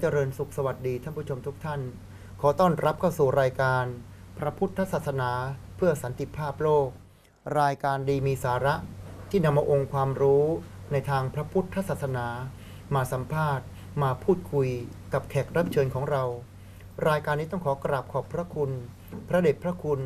เจริญสุขสวัสดีท่านผู้ชมทุกท่าน ขอต้อนรับเข้าสู่รายการ พระพุทธศาสนาเพื่อสันติภาพโลก รายการดีมีสาระ ที่นำมาองค์ความรู้ในทางพระพุทธศาสนา มาสัมภาษณ์ มาพูดคุยกับแขกรับเชิญของเรา รายการนี้ต้องขอกราบขอบพระคุณ พระเดชพระคุณ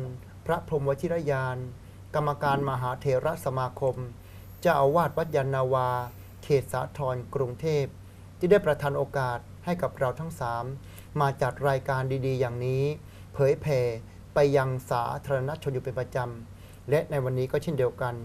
พระพรหมวชิรยาน กรรมการมหาเถระสมาคมเจ้าอาวาสวัดยานนาวา เขตสาทรกรุงเทพที่ได้ประทานโอกาส ให้กับเราทั้งสามมาจัดรายการดีๆ อย่างนี้ เผยแผ่ไปยังสาธารณชนอยู่เป็นประจำ และในวันนี้ก็เช่นเดียวกัน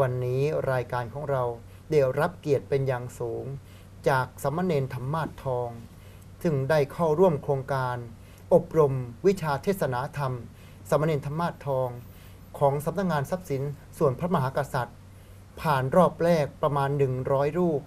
วันนี้รายการของเราได้รับเกียรติเป็นอย่างสูง จากสามเณรธรรมาสทอง ซึ่งได้เข้าร่วมโครงการ อบรมวิชาเทศนาธรรมสามเณรธรรมาสทอง ของสำนักงานทรัพย์สินส่วนพระมหากษัตริย์ ผ่านรอบแรกประมาณ 100 รูป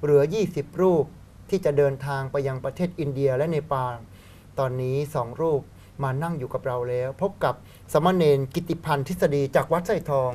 เหลือ 20 รูป ที่จะเดินทางไปยังประเทศอินเดียและเนปาลตอนนี้สองรูปมานั่งอยู่กับเราแล้ว พบกับสามเณรกิติพันธ์ทฤษฎีจากวัดไส้ทอง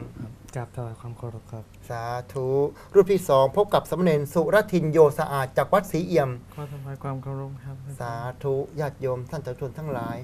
กราบถวายความเคารพครับ สาธุรูปที่สองพบกับสามเณรสุรทินโยสะอาดจากวัดศรีเอี่ยม ขอถวายความเคารพครับ สาธุญาติโยมท่านสาธุชนทั้งหลาย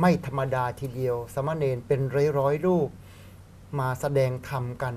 ไม่ธรรมดาทีเดียวสามเณรเป็นร้อยร้อยๆรูป มาแสดงธรรมกัน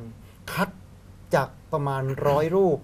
คัดจากประมาณร้อยรูป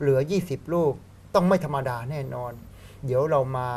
เหลือ 20 รูป ต้องไม่ธรรมดาแน่นอน เดี๋ยวเรามา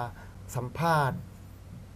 สัมภาษณ์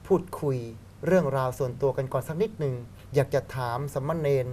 พูดคุยเรื่องราวส่วนตัวกันก่อนสักนิดหนึ่ง อยากจะถามสามเณร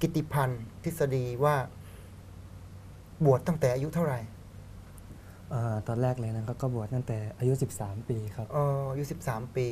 กิติพันธ์ทฤษฎีว่าบวชตั้งแต่อายุเท่าไหร่อ่าตอนแรกเลยนะครับก็บวชตั้งแต่อายุ 13 ปีครับ อ๋ออายุ 13 ปี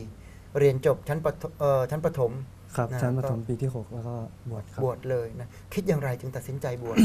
เรียนจบชั้นประถเอ่อชั้นประถม ครับนะชั้นประก็ถมปีที่ 6 แล้วก็บวชครับบวชเลยนะ คิดอย่างไรจึงตัดสินใจบวช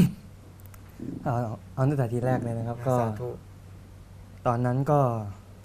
เอาเอาตั้งแต่ทีแรกเลยนะครับ ก็สาธุ ตอนนั้นก็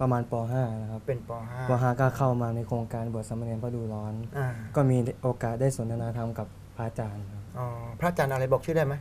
ประมาณป .5 นะครับเป็นปป .5 ก็เข้ามาในโครงการบวชสามเณรพระดูร้อน .5 อ่าก็มีโอกาสได้สนทนาธรรมกับพระอาจารย์ครับอ๋อพระอาจารย์อะไรบอกชื่อได้ไหม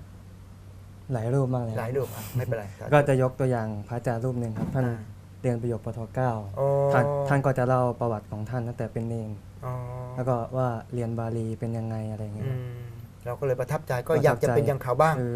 หลายรูปมากเลยหลายรูปอะไม่เป็นไรสาธุก็จะยกตัวอย่างพระอาจารย์รูปหนึ่งครับ ท่านอ่าเรียนประโยคปทเก้าอ๋อท่านท่านก็จะเล่าประวัติของท่านตั้งแต่เป็นเนนอ๋อแล้วก็ว่าเรียนบาลีเป็นยังไงอะไรอย่างเงี้อืย มเราก็เลยประทับใจก็ประทับอยากจะใจเป็นอย่างเขาบ้าง คือ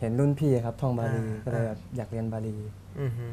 เห็นรุ่นพี่ครับท่องบาลีอ่า ก็เลยแบบอยากเรียนบาลีอือฮึ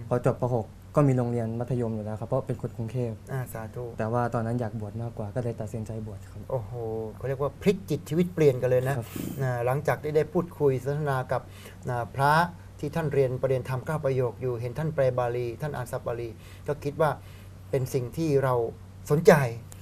พอจบประหกก็มีโรงเรียนมัธยมอยู่แล้วครับเพราะเป็นคนกรุงเทพอ่าสาธุแต่ว่าตอนนั้นอยากบวชมากกว่าก็เลยตัดสินใจบวชครับ โอ้โหเขาเรียกว่าพลิกจิตชีวิตเปลี่ยนกันเลยนะครับ นะหลังจากที่ได้พูดคุยสนทนากับนะพระที่ท่านเรียนประเด็นธรรมเก้าประโยคอยู่เห็นท่านแปลบาลี ท่านอ่านซับบาลี ก็คิดว่าเป็นสิ่งที่เราสนใจ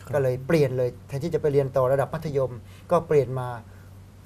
ครับก็เลยเปลี่ยนเลยแทนที่จะไปเรียนต่อระดับมัธยม ก็เปลี่ยนมา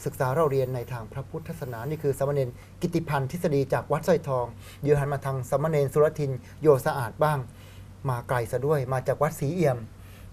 ศึกษาเราเรียนในทางพระพุทธศาสนา นี่คือสามเณรกิติพันธ์ทฤษฎีจากวัดสร้อยทอง เดี๋ยวหันมาทางสามเณรสุรทินโยสะอาดบ้าง มาไกลซะด้วย มาจากวัดศรีเอี่ยม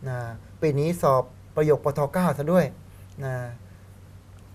นะปีนี้สอบประโยคปทเก้าซะด้วยนะ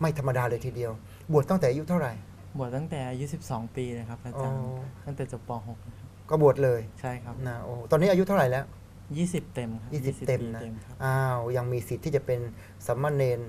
ไม่ธรรมดาเลยทีเดียว บวชตั้งแต่อายุเท่าไหร่ บวชตั้งแต่อายุ 12 ปีเลยครับอาอ๋อจารย์ตั้งแต่จบป .6 นะครับก็บวชเลยใช่ครับนะโอ้ตอนนี้อายุเท่าไหร่แล้ว 20 เต็มครับ20 เต็มปีนะครับอ้าวยังมีสิทธิ์ที่จะเป็นสัมมาเนน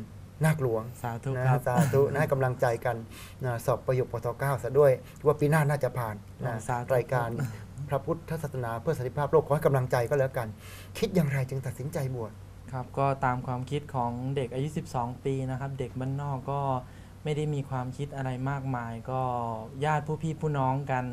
นาคหลวงสาธุนะครับ สาธุนะให้กำลังใจกันนะสอบประโยคปทเก้าซะด้วยว่าปีหน้าน่าจะผ่านนะสาธุ รายการพระพุทธศาสนาเพื่อสันติภาพโลกขอให้กำลังใจก็แล้วกัน คิดอย่างไรจึงตัดสินใจบวช ครับก็ตามความคิดของเด็กอายุ 12 ปีนะครับ เด็กบ้านนอกก็ไม่ได้มีความคิดอะไรมากมาย ก็ญาติผู้พี่ผู้น้องกัน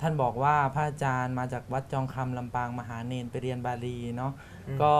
ท่านบอกว่าพระอาจารย์มาจากวัดจองคำลำปางมหาเนนไปเรียนบาลีเนาะอืม ก็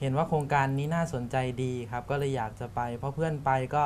เห็นว่าโครงการนี้น่าสนใจดีครับ ก็เลยอยากจะไป เพราะเพื่อนไปก็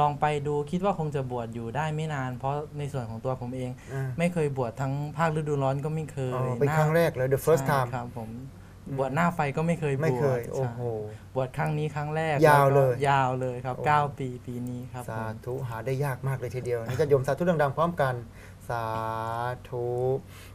ลองไปดูคิดว่าคงจะบวชอยู่ได้ไม่นาน เพราะในส่วนของตัวผมเอง อ่า ไม่เคยบวชทั้งภาคฤดูร้อนก็ไม่เคยอ๋อเป็นหาครั้งแรกเลย the first ใช่ time ครับผมบวชหน้าไฟก็ไม่เคยบวชไม่เคยใช่โอ้โหบวชครั้งนี้ครั้งแรกยาวแก็เลยยาวเลยครับ โอ้เก้าปีปีนี้ครับสาผมธุหาได้ยากมากเลยทีเดียวนี่จะโยมสาธุดังๆพร้อมกัน สาธุ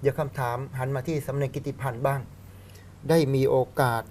เดี๋ยวคำถามหันมาที่สำเน็จกิติพันธ์บ้าง ได้มีโอกาส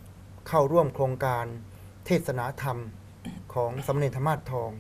เข้าร่วมโครงการเทศนาธรรมของสำเน็จธรรมาสทอง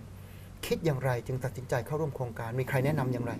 คิดอย่างไรจึงตัดสินใจเข้าร่วมโครงการ มีใครแนะนำอย่างไร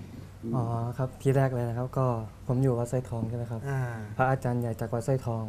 อ๋อครับที่แรกเลยนะครับ ก็ผมอยู่วัดไส้ทองใช่ไหมครับ อ่า พระอาจารย์ใหญ่จากวัดไส้ทอง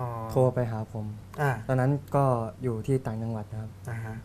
อ๋อโทรไปหาผม อ่าตอนนั้นก็อยู่ที่ต่างจังหวัดนะครับ อ่าฮะ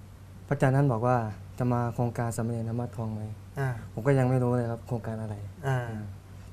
พระอาจารย์นั้นบอกว่าจะมาโครงการสามเณรธรรมะทองไหมอ่าผมก็ยังไม่รู้เลยครับโครงการอะไร อ่า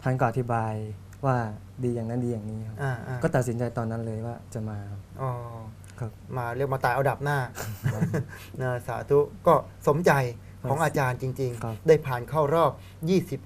ท่านก็อธิบาย ว่าดีอย่างนั้นดีอย่างนี้ครับ อ่าอ่าก็ตัดสินใจตอนนั้นเลยว่าจะมาครับอ๋อครับ มาเรียกมาตายเอาดับหน้านะสาธุก็สมใจของอาจารย์จริง ครับ ๆ ได้ผ่านเข้ารอบ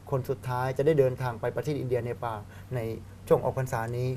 20 คนสุดท้ายจะได้เดินทางไปประเทศอินเดียเนปาลในช่วงออกพรรษานี้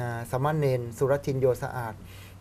นะสามเณรสุรทินโยสะอาด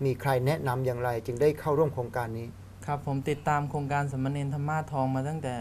มีใครแนะนำอย่างไร จึงได้เข้าร่วมโครงการนี้ ครับผมติดตามโครงการสมณเณรธรรมาสทองมาตั้งแต่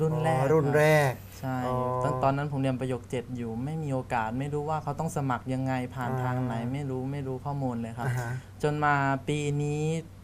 รุ่นแรกอ๋อรุ่นคบแรก ใช่อ๋อตอนตอนนั้นผมเรียนประโยคเจ็ดอยู่ ไม่มีโอกาสไม่รู้ว่าเขาต้องสมัครยังไงผ่านอ่าทางไหน ไม่รู้ไม่รู้ข้อมูลเลยครับ อ่าฮะ จนมาปีนี้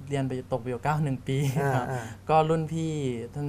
เรียนไปตกประโยคเก้าหนึ่งปีอ่าครับ อ่า ก็รุ่นพี่ท่าน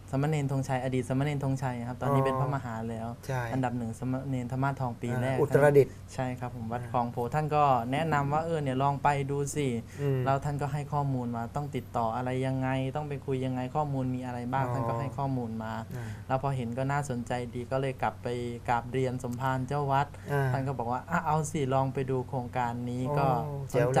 ส มณเณรธงชัยอดีตสมณเณรธงชัยครับตอนนี้อ๋อเป็นพระมหาแล้ว ใช่อันดับหนึ่งสมณเณรธรรมาสทองปีแรกอ่าอุตรดิตถ์ ใช่ครับผมวัดอ่าคลองโพท่านก็แนะนำว่าเออเนี่ยลองไปดูสิอืม แล้วท่านก็ให้ข้อมูลมาต้องติดต่ออะไรยังไง ต้องไปคุยยังไงข้อมูลมีอะไรบ้าง อ๋อ ท่านก็ให้ข้อมูลมาอ่าแล้วพอเห็นก็น่าสนใจดีก็เลยกลับไปกราบเรียนสมภารเจ้าวัด อ่า ท่านก็บอกว่าอะเอาสิลองไปดูโครงการนี้โอ้ก็แจ๋สวนเลยใจ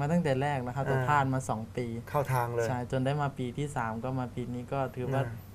มาตั้งแต่แรกแล้วครับแต่อ่า พลาดมาสองปี เข้าทางเลย ใช่จนได้มาปีที่สามก็มาปีนี้ก็ถือว่าอ่า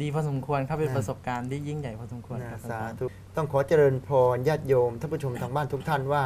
ดีพอสมควรครับเป็นอ่าประสบการณ์ที่ยิ่งใหญ่พอสมควรนะครับสาอาจารย์ธุต้องขอเจริญพรญาติโยมท่านผู้ชมทางบ้านทุกท่านว่า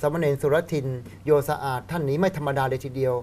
สามเณรสุรทิน โยสะอาดท่านนี้ไม่ธรรมดาเลยทีเดียว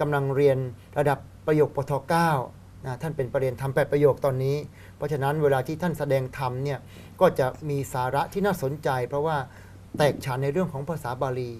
กำลังเรียนระดับประโยคปท9นะท่านเป็นประเด็นทำแปดประโยคตอนนี้ เพราะฉะนั้นเวลาที่ท่านแสดงธรรมเนี่ยก็จะมีสาระที่น่าสนใจ เพราะว่าแตกฉานในเรื่องของภาษาบาลี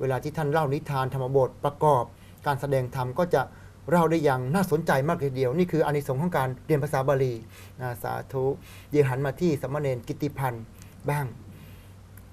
เวลาที่ท่านเล่านิทานธรรมบทประกอบ การแสดงธรรมก็จะ เล่าได้อย่างน่าสนใจมากทีเดียว นี่คืออานิสงส์ของการเรียนภาษาบาลีนะสาธุเดี๋ยวหันมาที่สามเณรกิตติพันธ์บ้าง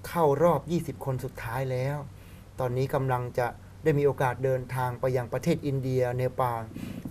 เข้ารอบ 20 คนสุดท้ายแล้ว ตอนนี้กำลังจะได้มีโอกาสเดินทางไปยังประเทศอินเดียเนปาล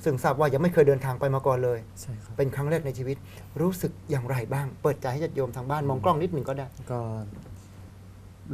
ซึ่งทราบว่ายังไม่เคยเดินทางไปมาก่อนเลยใช่ครับเป็นครั้งแรกในชีวิต รู้สึกอย่างไรบ้าง เปิดใจให้ญาติโยมทางบ้านมองกล้องนิดหนึ่งก็ได้ก็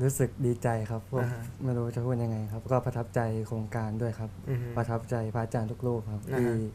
รู้สึกดีใจครับพวกอ่าฮะไม่รู้จะพูดยังไงครับ ก็ประทับใจโครงการด้วยครับ อือฮึประทับใจพระอาจารย์ทุกรูปครับ อ่าฮะที่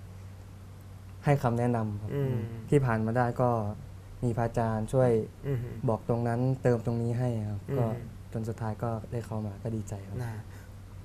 ให้คำแนะนำครับอืม ที่ผ่านมาได้ก็มีพระอาจารย์ช่วยอือฮึ บอกตรงนั้นเติมตรงนี้ให้ครับ อืม ก็จนสุดท้ายก็ได้เข้ามาก็ดีใจครับ นะ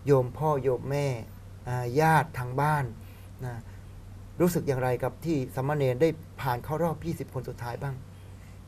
โยมพ่อโยมแม่อ่าญาติทางบ้านนะรู้สึกอย่างไรกับที่สามเณรได้ผ่านเข้ารอบ 20 คนสุดท้ายบ้าง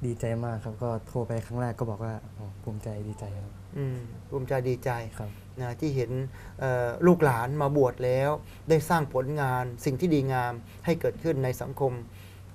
ดีใจมากครับ ก็โทรไปครั้งแรกก็บอกว่าอ๋อภูมิใจดีใจครับ อืมภูมิใจดีใจครับ นะที่เห็นเอ่อลูกหลานมาบวชแล้ว ได้สร้างผลงานสิ่งที่ดีงามให้เกิดขึ้นในสังคม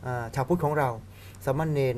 อ่าชาวพุทธของเรา สามเณร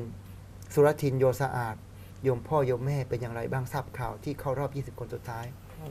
สุรทินโยสะอาด โยมพ่อโยมแม่เป็นอย่างไรบ้างทราบข่าวที่เข้ารอบ 20 คนสุดท้าย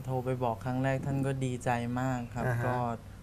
โทรไปบอกครั้งแรกท่านก็ดีใจมากครับ อ่าฮะ ก็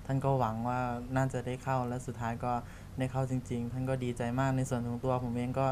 ท่านก็หวังว่าน่าจะได้เข้าและสุดท้ายก็ได้เข้าจริง ๆ ท่านก็ดีใจมากในส่วนของตัวผมเองก็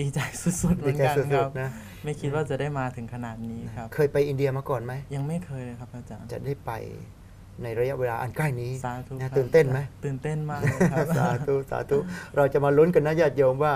ดีใจสุดๆเหมืดีอนใจกันสุครัดบๆนะ ไม่คิดว่าจะได้มาถึงขนาดนี้ครับ เคยไปอินเดียมาก่อนไหม ยังไม่เคยเลยครับอาจารย์จะได้ไปในระยะเวลาอันใกล้นี้สาธุนะครับตื่นเต้นไหม ตื่นเต้นมากเลยครับ สาธุ สาธุ เราจะมาลุ้นกันนะญาติโยมว่า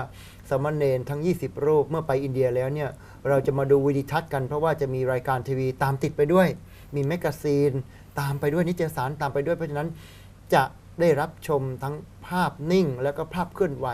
สามเณรทั้ง 20 รูปเมื่อไปอินเดียแล้วเนี่ยเราจะมาดูวิดีทัศน์กัน เพราะว่าจะมีรายการทีวีตามติดไปด้วย มีแมกกาซีนตามไปด้วยนิตยสารตามไปด้วยเพราะฉะนั้นจะ ได้รับชมทั้งภาพนิ่ง แล้วก็ภาพเคลื่อนไหว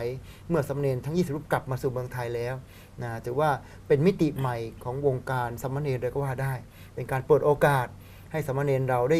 เมื่อสามเณรทั้ง 20 รูปกลับมาสู่เมืองไทยแล้วนะถือว่าเป็นมิติใหม่ของวงการสามเณรเลยก็ว่าได้ เป็นการเปิดโอกาสให้สามเณรเราได้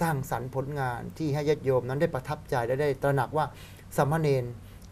สร้างสรรค์ผลงานที่ให้ญาติโยมนั้นได้ประทับใจและได้ตระหนักว่าสามเณร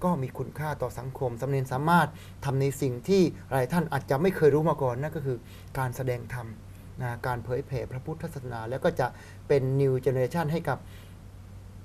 ก็มีคุณค่าต่อสังคมสามเณรสามารถทำในสิ่งที่หลายท่านอาจจะไม่เคยรู้มาก่อนนั่นก็คือการแสดงธรรมนะการเผยแผ่พระพุทธศาสนา แล้วก็จะเป็น new generation ให้กับ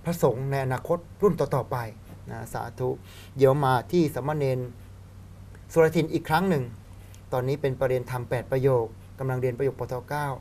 ระสงฆ์ในอนาคตรุ่นต่อๆไปนะสาธุเดี๋ยวมาที่สามเณรสุรทินอีกครั้งหนึ่ง ตอนนี้เป็นประเรียนธรรม8ประโยคกำลังเรียนประโยคปท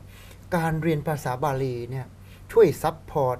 9การเรียนภาษาบาลีเนี่ยช่วยซับพอร์ต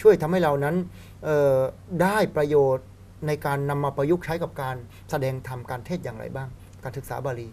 ช่วยทำให้เรานั้นได้ประโยชน์ในการนำมาประยุกต์ใช้กับการแสดงธรรมการเทศอย่างไรบ้าง การศึกษาบาลี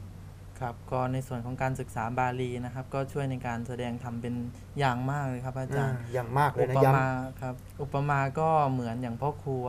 ครับก็ในส่วนของการศึกษาบาลีนะครับ ก็ช่วยในการแสดงทำเป็นอย่างมากเลยครับ อาจารย์อ่าอย่างมากเลยอุนะปย้มาครับอุปมาก็เหมือนอย่างพ่อครัว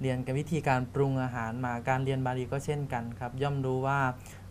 เรียนกันวิธีการปรุงอาหารมาการเรียนบาลีก็เช่นกันครับ ย่อมรู้ว่า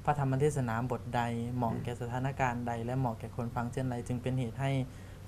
พระธรรมเทศนาบทใดเหมาะแก่สถานการณ์ใด และเหมาะแก่คนฟังเช่นไรจึงเป็นเหตุให้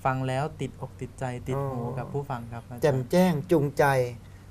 ฟังแล้วติดอกติดใจติดหูกับผู้ฟังครับอาำจาแจ่มรย์แจ้งจูงใจ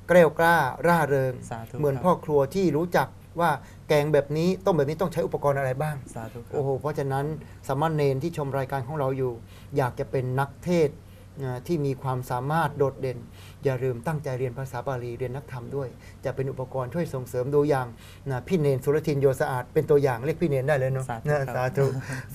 เกลียวกล้าร่าเริงสาธุเหมือนครับพ่อครัวที่รู้จัก ว่าแกงแบบนี้ต้มแบบนี้ต้องใช้อุปกรณ์อะไรบ้าง สาธุครับ โอ้โห เพราะฉะนั้นสามเณรที่ชมรายการของเราอยู่ อยากจะเป็นนักเทศน์นะที่มีความสามารถโดดเด่น อย่าลืมตั้งใจเรียนภาษาบาลีเรียนนักธรรมด้วย จะเป็นอุปกรณ์ช่วยส่งเสริมดูอย่างนะพี่เนนสุรทินโยสะอาดเป็นตัวอย่างเรียกพี่เนนได้เลยเนาะสาธุนะครับสาธุ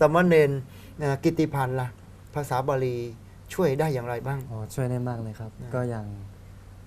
สามเณรนะกิตติพันธ์ล่ะภาษาบาลีช่วยได้อย่างไรบ้าง อ๋อช่วยได้มากเลยครับนะก็อย่าง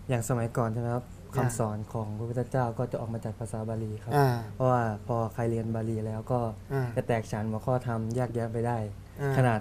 อย่างสมัยก่อนใช่ไหมครับ คำสอนของพระพุทธเจ้าก็จะออกมาจากภาษาบาลีครับ อ่า เพราะว่าพอใครเรียนบาลีแล้วก็อ่าจะแตกฉานหัวข้อธรรมแยกแยะไปได้ อ่า ขนาด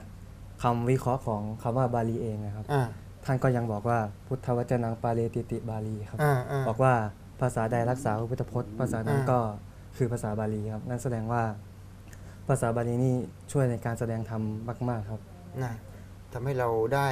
คำวิเคราะห์ของคำว่าบาลีเองนะครับ อ่า ท่านก็ยังบอกว่าพุทธวจนังปาเลติติบาลีครับ อ่าอ่าบอกว่าภาษาใดรักษาพระพุทธพจน์ภาษานั้นอ่า ก็คือภาษาบาลีครับนั่นแสดงว่าภาษาบาลีนี่ช่วยในการแสดงธรรมมาก ๆ ครับ นะทำให้เราได้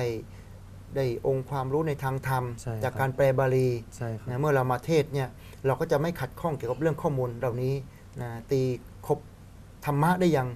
ได้องค์ความรู้ในทางธรรม ใช่ครับ จากการแปลบาลีใช่ครับ นะเมื่อเรามาเทศน์เนี่ยเราก็จะไม่ขัดข้องเกี่ยวกับเรื่องข้อมูลเหล่านี้นะตีครบธรรมะได้อย่าง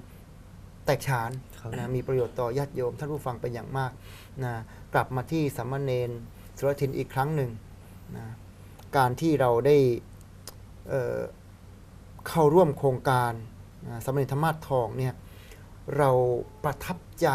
แตกฉานครับ นะมีประโยชน์ต่อญาติโยมท่านผู้ฟังเป็นอย่างมากนะกลับมาที่สัมมาเนนสุรทินอีกครั้งหนึ่งนะการที่เราได้เอ่อเข้าร่วมโครงการนะสัมมาเนนธรรมาสทองเนี่ยเราประทับใจ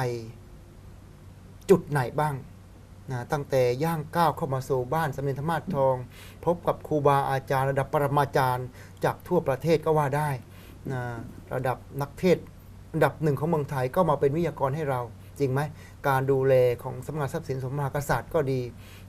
จุดไหนบ้าง นะตั้งแต่ย่างก้าวเข้ามาสู่บ้านสมเด็จธรรมาสทอง พบกับครูบาอาจารย์ระดับปรมาจารย์ จากทั่วประเทศก็ว่าได้นะระดับนักเทศน์อันดับหนึ่งของเมืองไทยก็มาเป็นวิทยากรให้เราจริงไหมการดูแลของสำนักงานทรัพย์สินสมมหากษัตริย์ก็ดี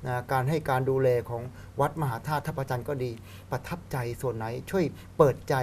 นะการให้การดูแลของวัดมหาธาตุทัพประจันทร์ก็ดี ประทับใจส่วนไหนช่วยเปิดใจ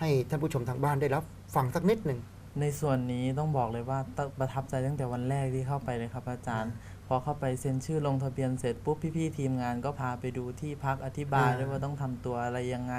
ให้ท่านผู้ชมทางบ้านได้รับฟังสักนิดหนึ่งในส่วนนี้ต้องบอกเลยว่าประทับใจตั้งแต่วันแรกที่เข้าไปเลยครับอาจารย์ พอเข้าไปเซ็นชื่อลงทะเบียนเสร็จปุ๊บพี่ๆทีมงานก็พาไปดูที่พักอธิบายอ่าด้วยว่าต้องทำตัวอะไรยังไง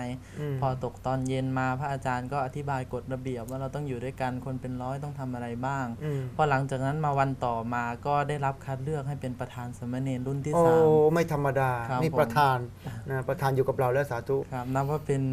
มพอตกตอนเย็นมาพระอาจารย์ก็อธิบายกฎระเบียบว่าเราต้องอยู่ด้วยกันคนเป็นร้อยต้องทำอะไรบ้างอืมพอหลังจากนั้นมาวันต่อมาก็ได้รับคัดเลือกให้เป็นประธานสามเณรรุ่นที่โอ้สามไม่ธรรมดาครับนี่ผมประธานนะประธานอยู่กับเราแล้วสาธุครับนับว่าเป็น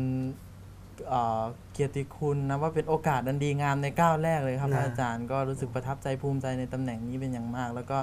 เอ่อเกียรติคุณนับว่าเป็นโอกาสอันดีงามในก้าวแรกเลยครับนะพระอาจารย์ก็รู้สึกประทับใจภูมิใจในตำแหน่งนี้เป็นอย่างมาก แล้วก็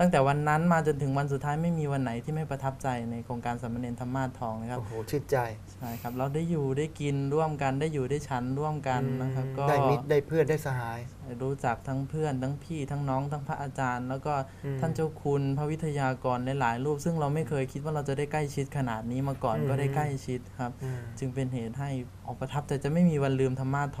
ตั้งแต่วันนั้นมาจนถึงวันสุดท้ายไม่มีวันไหนที่ไม่ประทับใจในโครงการสามเณรธรรมาสทองนะครับ โอ้โหชื่นใจ ใช่ครับ เราได้อยู่ได้กินร่วมกันได้อยู่ได้ฉันร่วมกันนะครับอืมก็ได้มิตรได้เพื่อนได้สหาย รู้จักทั้งเพื่อนทั้งพี่ทั้งน้องทั้งพระอาจารย์ แล้วก็อืมท่านเจ้าคุณพระวิทยากรหลายๆรูป ซึ่งเราไม่เคยคิดว่าเราจะได้ใกล้ชิดขนาดนี้มาก่อนอืมก็ได้ใกล้ชิดครับอืมจึงเป็นเหตุให้ออกประทับใจจะไม่มีวันลืมธรรมาสท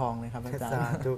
องเลยครับอาจารสาย์ธุ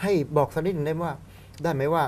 ให้บอกสักนิดหนึ่งได้ว่าได้ไหมว่า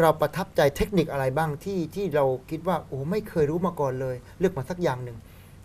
เราประทับใจเทคนิคอะไรบ้างที่ที่เราคิดว่าโอ้ไม่เคยรู้มาก่อนเลย เลือกมาสักอย่างหนึ่ง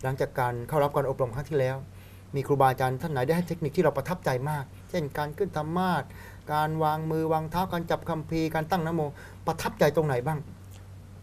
หลังจากการเข้ารับการอบรมครั้งที่แล้ว มีครูบาอาจารย์ท่านไหนได้ให้เทคนิคที่เราประทับใจมาก เช่นการขึ้นธรรมาสการวางมือวางเท้าการจับคัมภีร์การตั้งนโมประทับใจตรงไหนบ้าง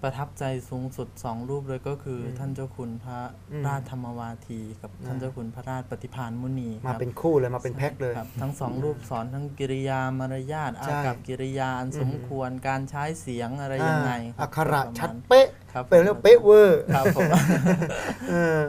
ประทับใจสูงสุดสองรูปเลยก็คืออมท่านเจ้าคุณพระอืมราชธรรมวาที กับท่านอ่าเจ้าคุณพระราชปฏิภาณมุนีคมารับเป็นคู่เลยมาเป็นแพ็คเลย ครับทั้งสองรูปสอนทั้งกิริยามารยาทอาใช่กับกิริยาอันอืมสมควรการใช้เสียงอะไรยังไงอ่าอักขระปมณชัดเป๊ะ ครับ เป็นแล้วเป๊ะเวอร์ครับผม เออ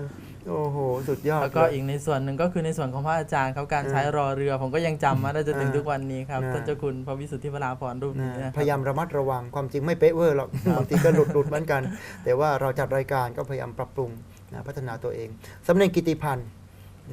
โอ้โห สุดยอดแล้วก็เลยอีกในส่วนหนึ่งก็คือในส่วนของพระอาจารย์ครับการใช้รอเรือ ผมก็ยังจำมาได้จนถึงอ่าทุกวันนี้ครับนะท่านเจ้าคุณพระวิสุทธิพระราพรรูปนี้นะนะครับพยายามระมัดระวังความจริงไม่เป๊ะเวอร์หรอกบางทีก็หลุดหลุดเหมือนกัน แต่ว่าเราจัดรายการก็พยายามปรับปรุงนะพัฒนาตัวเองสำเร็จกิติพันธ์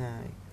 นะ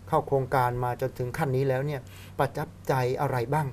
เข้าโครงการมาจนถึงขั้นนี้แล้วเนี่ยประทับใจอะไรบ้าง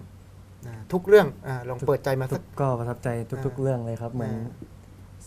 นะทุกเรื่องอาลองเปิดใจมาสักก็ประทับใจทุกๆอ่าเรื่องเลยครับเหมือนอ่า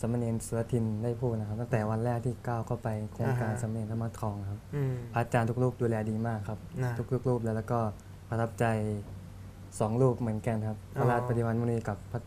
สามเณรสุรทินได้พูดนะครับ ตั้งแต่วันแรกที่ก้าวเข้าไปโครงการอ่าฮะสามเณรธรรมทองครับอืมพระอาจารย์ทุกรูปดูแลดีมากครับนะทุกๆรูปเลยแล้วก็ประทับใจสองรูปเหมือนกันครับ พระราชอ๋อปฏิวัติมุนีกับพระ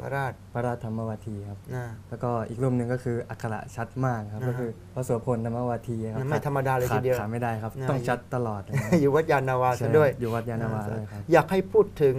พระราชพระราชธรรมวาทีครับนะแล้วก็อีกรูปหนึ่งก็คืออักขระชัดมากครับอ่าฮะก็คือพระโสพลธรรมวาทีครับไม่ธรรมดาเลยขาทีดเดียวขาดไม่ได้ครับนะต้องชัดตลอดเลยครับอยู่วัดยานนาวาซะใช่ด้วย อยู่วัดยานนาวาด้วยครับ อยากให้พูดถึง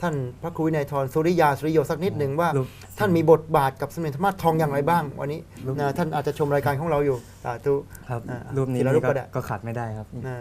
ท่านพระครูวินัยทรสุริยาสุริโยสักนิดหนึ่งว่ารูปท่านมีบทบาทกับสมเด็จธรรมะทองอย่างไรบ้าง วันนี้รูปนะท่านอาจจะชมรายการของเราอยู่สาธุครับอ่ารูปนี้ทีละรูปนี่ก็ก็ได้ก็ขาดไม่ได้ครับนะ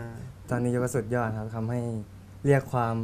ตอนนี้ก็สุดยอดครับทำให้เรียกความ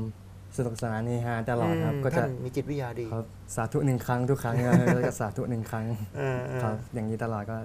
สนุกสนานเฮฮาตลอดครับมก็จะท่านมีจิตวิทยาดีครับสาธุหนึ่งครั้งทุกครั้งครับแล้วก็สาธุหนึ่งครั้งเออเออครับอย่างนี้ตลอดก็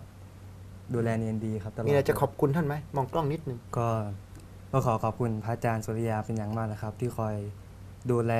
ดูแลเนียนดีครับตลอดมีอะไรจะขอบคุณท่านไหมมองกล้องนิดหนึ่งก็ก็ขอขอบคุณพระอาจารย์สุริยาเป็นอย่างมากนะครับ ที่คอย ดูแล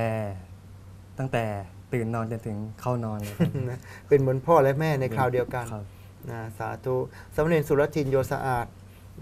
ตั้งแต่ตื่นนอนจนถึงเข้านอนเลยครับ นะเป็นเหมือนพ่อและแม่ในคราวเดียวกันครับ นะสาธุสมเด็จสุรทินโยสะอาด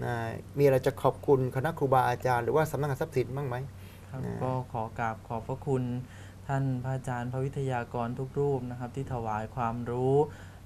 นะมีอะไรจะขอบคุณคณะครูบาอาจารย์หรือว่าสำนักงานทรัพย์สินบ้างไหม ครับนะ ก็ขอกราบขอบพระคุณท่านพระอาจารย์พระวิทยากรทุกรูปนะครับ ที่ถวายความรู้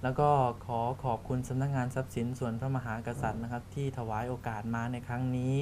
แล้วก็ขอขอบคุณสำนักงานทรัพย์สินส่วนพระมหากษัตริย์นะครับ ที่ถวายโอกาสมาในครั้งนี้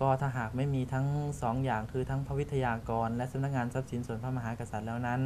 ก็ถ้าหากไม่มีทั้งสองอย่างคือทั้งพระวิทยากร และสำนักงานทรัพย์สินส่วนพระมหากษัตริย์แล้วนั้น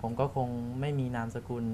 ผมก็คงไม่มีนามสกุล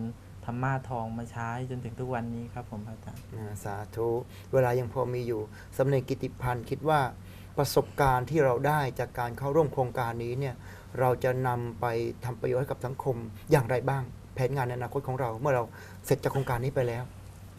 ธรรมาทองมาใช้จนถึงทุกวันนี้ครับผมพระอาจารย์อ่าสาธุ เวลายังพอมีอยู่สำเร็จกิติพันธ์คิดว่าประสบการณ์ที่เราได้จากการเข้าร่วมโครงการนี้เนี่ยเราจะนำไปทำประโยชน์ให้กับสังคมอย่างไรบ้าง แผนงานในอนาคตของเราเมื่อเราเสร็จจากโครงการนี้ไปแล้ว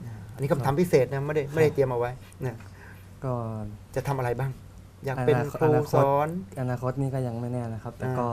อ่าอันนี้คำถามพิเศษนะไม่ได้ไม่ได้เตรียมเอาไว้นะก็จะทำอะไรบ้าง อยากเป็นอนาคตครูอนาคตสอนอนาคตนี่ก็ยังไม่แน่นะครับ แต่อ่าก็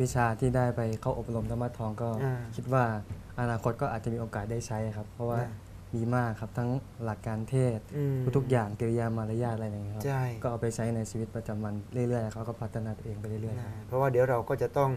วิชาที่ได้ไปเข้าอบรมธรรมะทองก็อ่าคิดว่าอนาคตก็อาจจะมีโอกาสได้ใช้ครับ เพราะว่าอ่ามีมากครับทั้งหลักการเทศน์อืมทุกๆอย่างกิริยามารยาทอะไรอย่างเงี้ยครับใช่ก็เอาไปใช้ในชีวิตประจำวันเรื่อยๆแล้วเขาก็พัฒนาตัวเองไปเรื่อยๆคนะรับเพราะว่าเดี๋ยวเราก็จะต้อง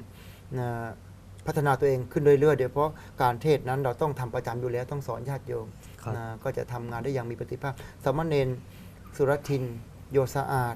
นะพัฒนาตัวเองขึ้นเรื่อยๆเดี๋ยวเพราะการเทศน์นั้นเราต้องทำประจำอยู่แล้วต้องสอนญาติโยมครับนะก็จะทำงานได้อย่างมีประสิทธิภาพสามเณรสุรทิน โยสะอาด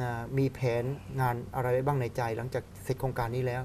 นะมีแผนงานอะไรไว้บ้างในใจหลังจากเสร็จโครงการนี้แล้ว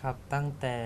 ครับตั้งแต่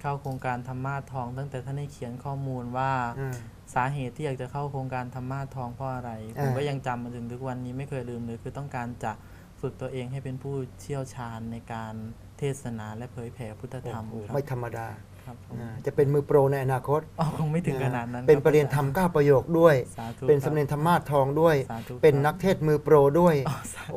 เข้าโครงการธรรมาทอง ตั้งแต่ท่านได้เขียนข้อมูลว่าอ่า สาเหตุที่อยากจะเข้าโครงการธรรมาทองเพราะอะไรผมอ่าก็ยังจำมาถึงทุกวันนี้ไม่เคยลืมเลยคือต้องการจะฝึกตัวเองให้เป็นผู้เชี่ยวชาญในการเทศนาและเผยแผ่พุทธธรรมโอ้โหครับ ไม่ธรรมดา ครับผมนะจะเป็นมือโปรในอนาคตอ๋อคงไม่ถึงขนาดนั้นเป็นคบประเรียนธรรมเก้าประโยคด้วย สาธุเป็นครับสำเนียงธรรมาสทองด้วย สาธุเป็นครับนักเทศน์มือโปรด้วย อ๋อสาธุ โ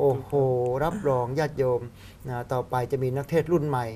อ้โห รับรองญาติโยมนะต่อไปจะมีนักเทศน์รุ่นใหม่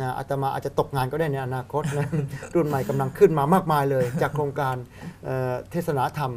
นะอาตมาอาจจะตกงานก็ได้ในอนาคตนะ รุ่นใหม่กำลังขึ้นมามากมายเลย จากโครงการเอ่อเทศนาธรรม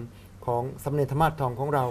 ของสำเนียงธรรมาสทองของเรา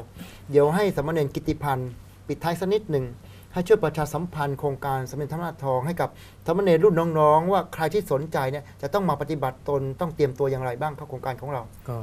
เดี๋ยวให้สามเณรกิติพันธ์ปิดท้ายสักนิดหนึ่ง ให้ช่วยประชาสัมพันธ์โครงการสำเร็จธรรมนาถทองให้กับสามเณรรุ่นน้องๆ ว่าใครที่สนใจเนี่ยจะต้องมาปฏิบัติตนต้องเตรียมตัวอย่างไรบ้างเข้าโครงการของเราก็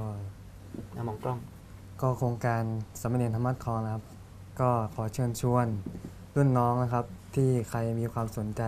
นะมองกล้อง ก็โครงการสามเณรธรรมะทองนะครับ ก็ขอเชิญชวนรุ่นน้องนะครับ ที่ใครมีความสนใจ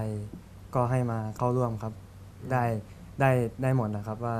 ก็ให้มาเข้าร่วมครับ ได้ได้ได้หมดนะครับว่า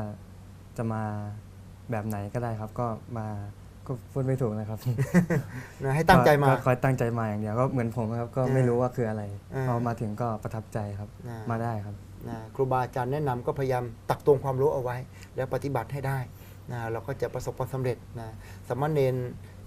จะมาแบบไหนก็ได้ครับก็มา ก็พูดไม่ถูกนะครับ นะให้ตั้งใจมา ก็ก็คอยตั้งใจมาอย่างเดียวก็เหมือนผมครับก็ไม่อ่ารู้ว่าคืออะไรอ่าพอมาถึงก็ประทับใจครับนะมาได้ครับ นะครูบาอาจารย์แนะนำก็พยายามตักตวงความรู้เอาไว้ แล้วปฏิบัติให้ได้นะเราก็จะประสบความสำเร็จนะสามเณร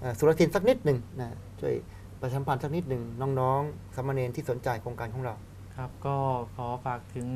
เอ่อสุรทินสักนิดหนึ่งนะช่วยประชาสัมพันธ์สักนิดหนึ่งน้องๆสามเณรที่สนใจโครงการของเรา ครับก็ขอฝากถึง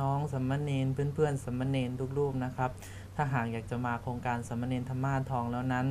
น้องๆสัมมเนนเพื่อนๆสัมมเนนทุกรูปนะครับ ถ้าหากอยากจะมาโครงการสัมมเนนธรรมาทองแล้วนั้น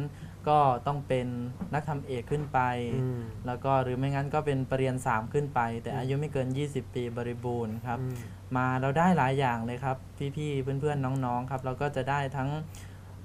ก็ต้องเป็นนักทำเอกขึ้นไปอืมแล้วก็หรือไม่งั้นก็เป็นปรริญญาสามขึ้นไป แต่อืมอายุไม่เกิน 20 ปีบริบูรณ์ครับอืมมาเราได้หลายอย่างเลยครับ พี่ๆเพื่อนๆน้องๆครับ เราก็จะได้ทั้ง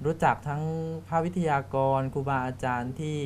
รู้จักทั้งภาควิทยากรครูบาอาจารย์ที่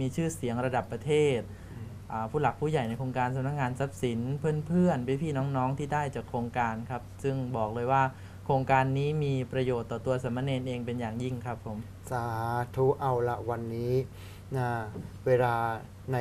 มีชื่อเสียงระดับประเทศอ่าผู้หลักผู้ใหญ่ในโครงการสำนักงานทรัพย์สินเพื่อนๆพี่ๆน้องๆที่ได้จากโครงการครับ ซึ่งบอกเลยว่า โครงการนี้มีประโยชน์ต่อตัวสมณเณรเองเป็นอย่างยิ่งครับผมสาธุเอาละวันนี้นะเวลาใน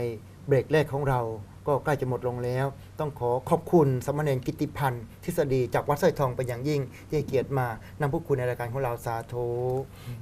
เบรกแรกของเรา ก็ใกล้จะหมดลงแล้ว ต้องขอขอบคุณสามเณรกิติพันธ์ทฤษฎีจากวัดสร้อยทองเป็นอย่างยิ่งที่ให้เกียรติมานำพูดคุยในรายการของเราสาธุ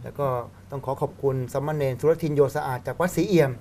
แล้วก็ต้องขอขอบคุณสามเณรสุรทินโยสะอาดจากวัดศรีเอี่ยม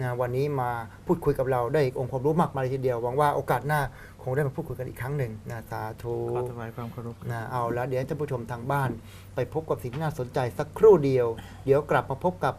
นะวันนี้มาพูดคุยกับเราได้องค์ความรู้มากมายเลยทีเดียวหวังว่าโอกาสหน้าคงได้มาพูดคุยกันอีกครั้งหนึ่งนะสาธุขอถวายความเคารพนะเอาละเดี๋ยวท่านผู้ชมทางบ้าน ไปพบกับสิ่งที่น่าสนใจสักครู่เดียว เดี๋ยวกลับมาพบกับ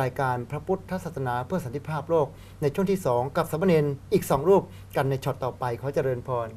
รายการพระพุทธศาสนาเพื่อสันติภาพโลก ในช่วงที่ 2 กับสมณเณรอีก 2 รูปกันในช็อตต่อไปขอเจริญพร